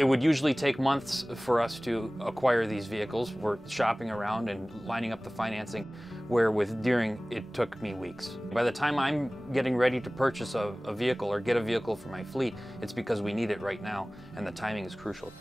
It would usually take months for us to acquire these vehicles. We're shopping around and lining up the financing, where with Doering, it took me weeks. By the time I'm getting ready to purchase a, a vehicle or get a vehicle for my fleet, it's because we need it right now, and the timing is crucial.